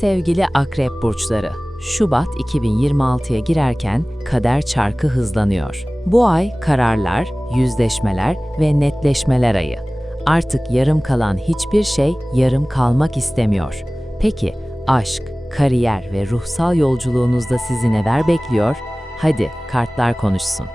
Sevgili Akrep burçları, Şubat 2026'ya girerken kader çarkı hızlanıyor. Bu ay kararlar, yüzleşmeler ve netleşmeler ayı. Artık yarım kalan hiçbir şey yarım kalmak istemiyor. Peki aşk, kariyer ve ruhsal yolculuğunuzda sizi neler bekliyor? Hadi kartlar konuşsun.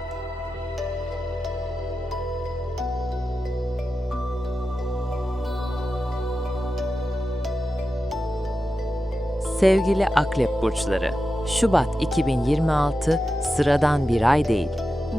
Sevgili Akrep burçları, Şubat 2026 sıradan bir ay değil.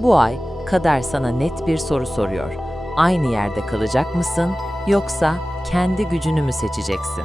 Bu ay kader sana net bir soru soruyor. Aynı yerde kalacak mısın yoksa kendi gücünü mü seçeceksin?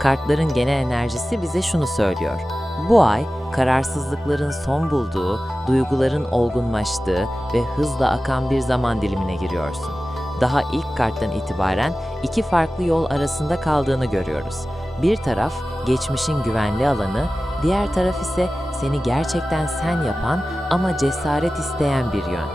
Kartların genel enerjisi bize şunu söylüyor. Bu ay kararsızlıkların son bulduğu, duyguların olgunlaştığı ve hızla akan bir zaman dilimine giriyorsun. Daha ilk karttan itibaren iki farklı yol arasında kaldığını görüyoruz. Bir taraf geçmişin güvenli alanı, diğer taraf ise seni gerçekten sen yapan ama cesaret isteyen bir yön.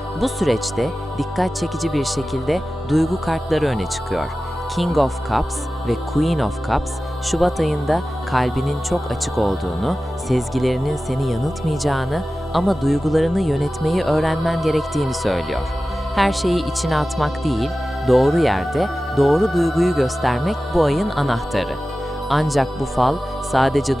Bu süreçte dikkat çekici bir şekilde duygu kartları öne çıkıyor. King of Cups ve Queen of Cups, Şubat ayında kalbinin çok açık olduğunu, sezgilerinin seni yanıltmayacağını ama duygularını yönetmeyi öğrenmen gerektiğini söylüyor. Her şeyi içine atmak değil, doğru yerde doğru duyguyu göstermek bu ayın anahtarı. Ancak bu fal sadece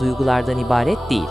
duygulardan ibaret değil.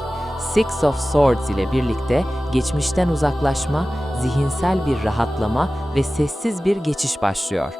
Six of Swords ile birlikte geçmişten uzaklaşma, zihinsel bir rahatlama ve sessiz bir geçiş başlıyor.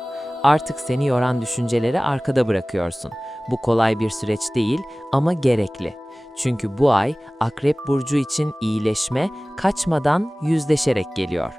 Artık seni yoran düşünceleri arkada bırakıyorsun. Bu kolay bir süreç değil ama gerekli. Çünkü bu ay Akrep burcu için iyileşme kaçmadan yüzleşerek geliyor.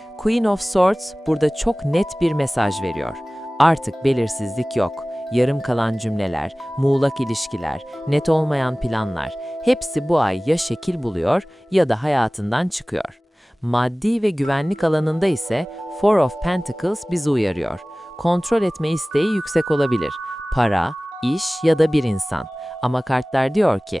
Queen of Swords burada çok net bir mesaj veriyor. Artık belirsizlik yok. Yarım kalan cümleler, muğlak ilişkiler, net olmayan planlar hepsi bu ay ya şekil buluyor ya da hayatından çıkıyor. Maddi ve güvenlik alanında ise Four of Pentacles bizi uyarıyor. Kontrol etme isteği yüksek olabilir. Para, iş ya da bir insan. Ama kartlar diyor ki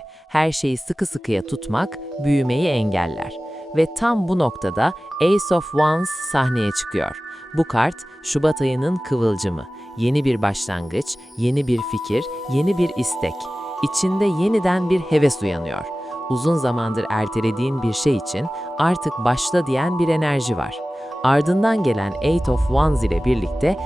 her şeyi sıkı sıkıya tutmak büyümeyi engeller. Ve tam bu noktada Ace of Wands sahneye çıkıyor. Bu kart Şubat ayının kıvılcımı. Yeni bir başlangıç, yeni bir fikir, yeni bir istek. İçinde yeniden bir heves uyanıyor. Uzun zamandır ertelediğin bir şey için artık başla diyen bir enerji var. Ardından gelen Eight of Wands ile birlikte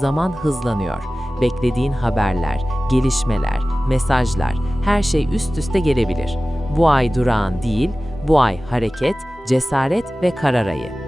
zaman hızlanıyor. Beklediğin haberler, gelişmeler, mesajlar, her şey üst üste gelebilir. Bu ay durağan değil, bu ay hareket, cesaret ve karar ayı.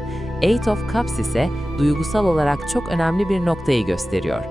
Eight of Cups ise duygusal olarak çok önemli bir noktayı gösteriyor.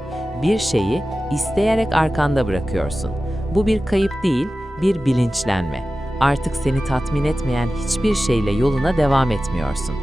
Bir şeyi isteyerek arkanda bırakıyorsun. Bu bir kayıp değil, bir bilinçlenme. Artık seni tatmin etmeyen hiçbir şeyle yoluna devam etmiyorsun.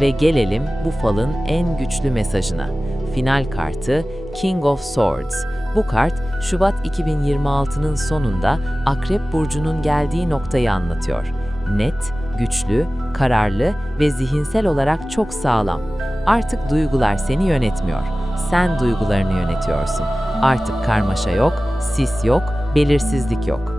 Ve gelelim bu falın en güçlü mesajına. Final kartı King of Swords. Bu kart Şubat 2026'nın sonunda Akrep burcunun geldiği noktayı anlatıyor. Net, güçlü, kararlı ve zihinsel olarak çok sağlam. Artık duygular seni yönetmiyor. Sen duygularını yönetiyorsun. Artık karmaşa yok, sis yok, belirsizlik yok.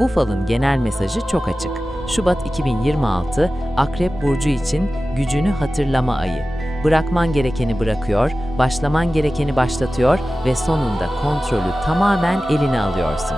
Bu falın genel mesajı çok açık. Şubat 2026 Akrep burcu için gücünü hatırlama ayı. Bırakman gerekeni bırakıyor, başlaman gerekeni başlatıyor ve sonunda kontrolü tamamen eline alıyorsun.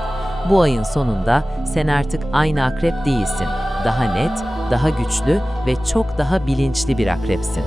Bu ayın sonunda sen artık aynı akrep değilsin. Daha net, daha güçlü ve çok daha bilinçli bir akrepsin.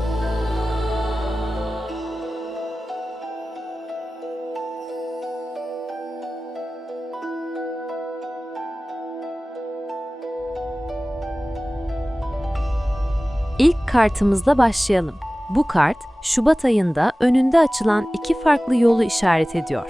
İlk kartımızla başlayalım. Bu kart, Şubat ayında önünde açılan iki farklı yolu işaret ediyor.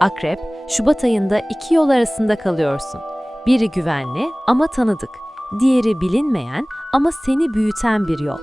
Akrep, Şubat ayında iki yol arasında kalıyorsun. Biri güvenli ama tanıdık, diğeri bilinmeyen ama seni büyüten bir yol.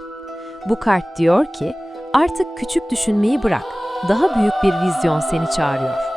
Bu kart diyor ki, artık küçük düşünmeyi bırak, daha büyük bir vizyon seni çağırıyor.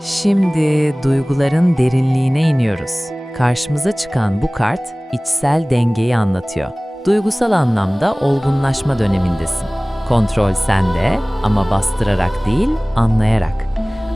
Şimdi duyguların derinliğine iniyoruz. Karşımıza çıkan bu kart içsel dengeyi anlatıyor duygusal anlamda olgunlaşma dönemindesin. Kontrol sende ama bastırarak değil, anlayarak.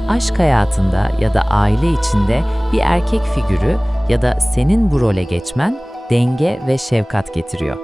Aşk hayatında ya da aile içinde bir erkek figürü ya da senin bu role geçmen denge ve şefkat getiriyor.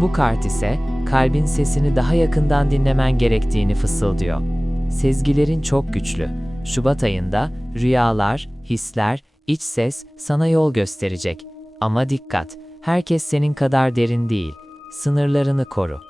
Bu kart ise kalbin sesini daha yakından dinlemen gerektiğini fısıldıyor. Sezgilerin çok güçlü. Şubat ayında rüyalar, hisler, iç ses sana yol gösterecek. Ama dikkat, herkes senin kadar derin değil. Sınırlarını koru.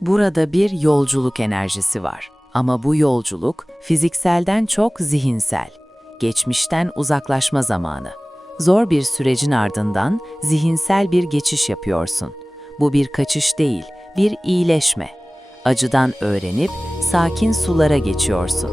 Burada bir yolculuk enerjisi var. Ama bu yolculuk fizikselden çok zihinsel. Geçmişten uzaklaşma zamanı. Zor bir sürecin ardından zihinsel bir geçiş yapıyorsun. Bu bir kaçış değil, bir iyileşme. Acıdan öğrenip sakin sulara geçiyorsun.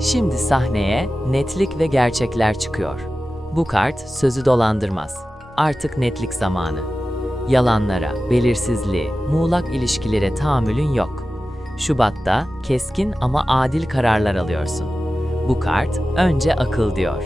Şimdi sahneye netlik ve gerçekler çıkıyor. Bu kart sözü dolandırmaz. Artık netlik zamanı. Yalanlara, belirsizliğe, muğlak ilişkilere tahammülün yok. Şubat'ta keskin ama adil kararlar alıyorsun. Bu kart önce akıl diyor.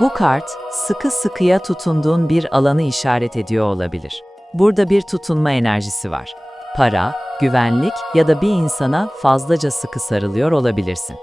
Bu kart sıkı sıkıya tutunduğun bir alanı işaret ediyor olabilir. Burada bir tutunma enerjisi var. Para, güvenlik ya da bir insana fazlaca sıkı sarılıyor olabilirsin.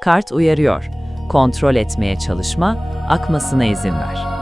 Kart uyarıyor. Kontrol etmeye çalışma, akmasına izin ver.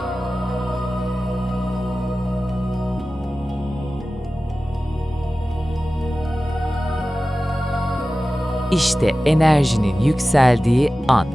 İşte enerjinin yükseldiği an.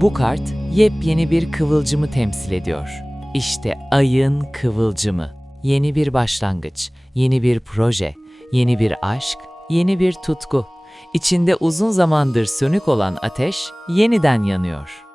Bu kart yepyeni bir kıvılcımı temsil ediyor. İşte ayın kıvılcımı. Yeni bir başlangıç, yeni bir proje, yeni bir aşk, yeni bir tutku. İçinde uzun zamandır sönük olan ateş yeniden yanıyor.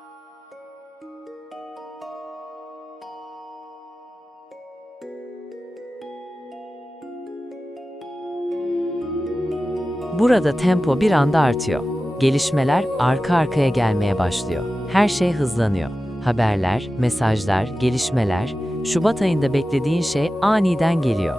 Burada tempo bir anda artıyor. Gelişmeler arka arkaya gelmeye başlıyor. Her şey hızlanıyor. Haberler, mesajlar, gelişmeler, Şubat ayında beklediğin şey aniden geliyor.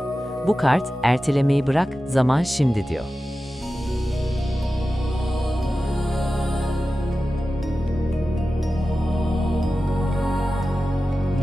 Bu kart ertelemeyi bırak, zaman şimdi diyor.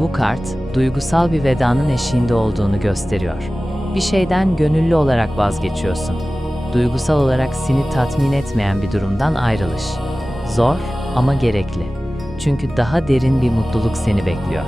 Bu kart, duygusal bir vedanın eşiğinde olduğunu gösteriyor. Bir şeyden gönüllü olarak vazgeçiyorsun. Duygusal olarak seni tatmin etmeyen bir durumdan ayrılış. Zor ama gerekli. Çünkü daha derin bir mutluluk seni bekliyor.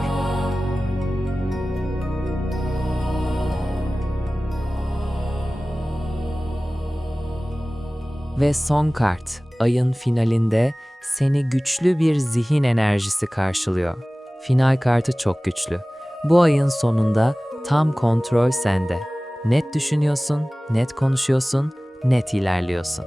Ve son kart, ayın finalinde seni güçlü bir zihin enerjisi karşılıyor. Final kartı çok güçlü. Bu ayın sonunda tam kontrol sende. Net düşünüyorsun, net konuşuyorsun, net ilerliyorsun.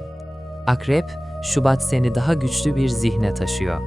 Akrep, Şubat seni daha güçlü bir zihne taşıyor.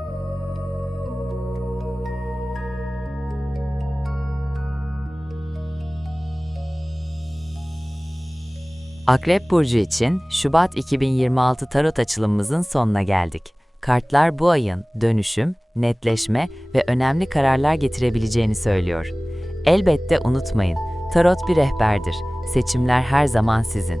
Akrep Burcu için Şubat 2026 tarot açılımımızın sonuna geldik. Kartlar bu ayın dönüşüm, netleşme ve önemli kararlar getirebileceğini söylüyor. Elbette unutmayın, tarot bir rehberdir. Seçimler her zaman sizin.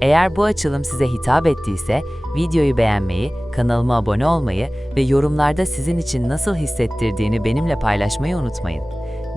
Eğer bu açılım size hitap ettiyse videoyu beğenmeyi, kanalıma abone olmayı ve yorumlarda sizin için nasıl hissettirdiğini benimle paylaşmayı unutmayın.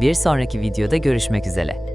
Bir sonraki videoda görüşmek üzere.